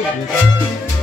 Isso.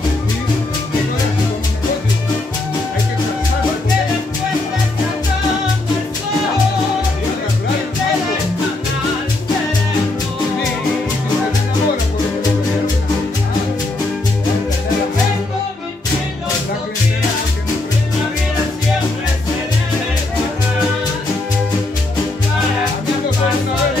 I'm sorry.